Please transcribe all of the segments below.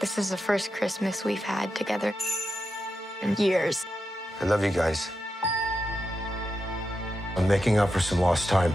This is the first Christmas we've had together in years. I love you guys. I'm making up for some lost time.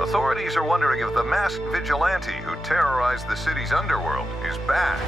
Authorities are wondering if the masked vigilante who terrorized the city's underworld is back.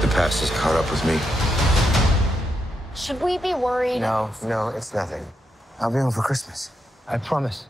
The past has caught up with me. Should we be worried? No, no, it's nothing. I'll be home for Christmas. I promise.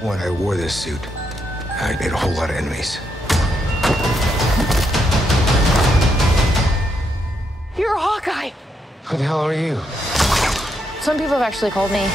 When I wore this suit, I made a whole lot of enemies. You're a Hawkeye. Who the hell are you? Some people have actually called me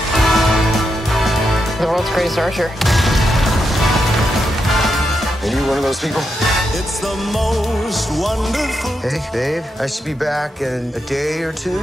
the world's greatest archer. Are you one of those people? It's the most wonderful Hey, babe, I should be back in a day or two.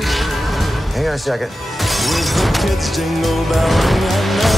Hang on a second. with the kids jingle belling and everyone telling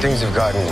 Things have gotten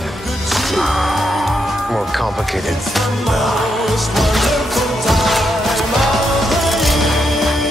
more complicated. the most wonderful time of the year.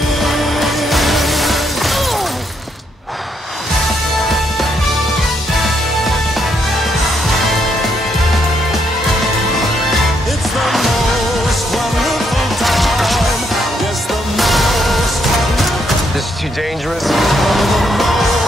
It's the most wonderful time. Yes, the most wonderful. This is too dangerous.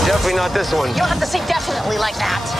Definitely not this one. You don't have to say definitely like that.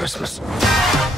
Christmas.